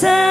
say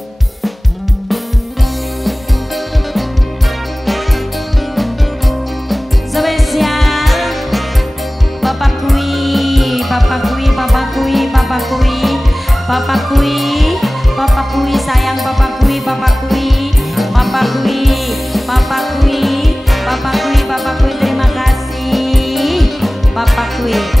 Papa Kui Papa Kui sayang Papa Kui Papa Kui Papa Kui Papa Kui Papa Kui Papa Kui terima kasih. Papa Kui.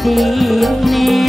atine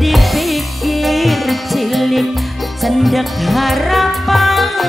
dipikir cilik cendek harapane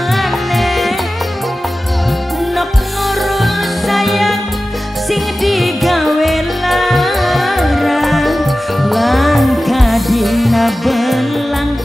nok ngurus sayang sing digawe larang. Lan kadina belang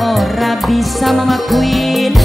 ora bisa memakuin.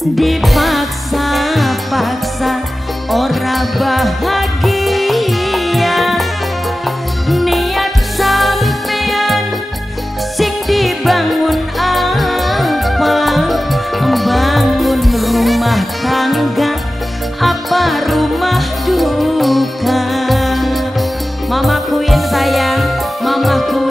Dipaksa-paksa ora bahagia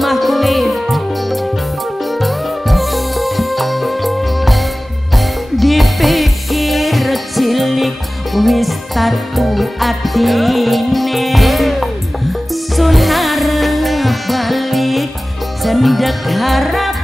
mama kuin wis tatu atine. Sunar balik cendek harap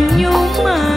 nhung mà.